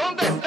¿Dónde?